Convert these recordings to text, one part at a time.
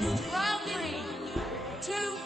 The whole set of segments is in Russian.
next round three, two.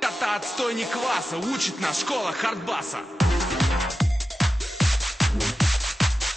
Это отстойник класса, учит нас школа хардбаса.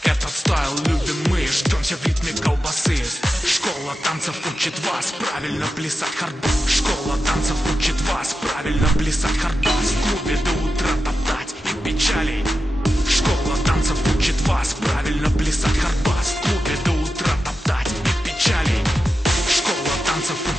Этот стайл любим мы, ждемся в ритме колбасы. Школа танцев учит вас правильно плясать хардбас. Школа танцев учит вас правильно плясать хардбас.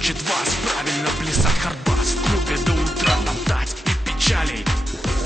Танцев учит вас Правильно плясать хардбас В клубе до утра топтать и печалей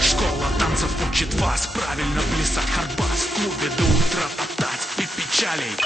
Школа танцев учит вас Правильно плясать хардбас В клубе до утра топтать и печалей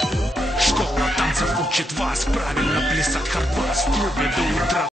Школа танцев учит вас Правильно плясать хардбас В клубе до утра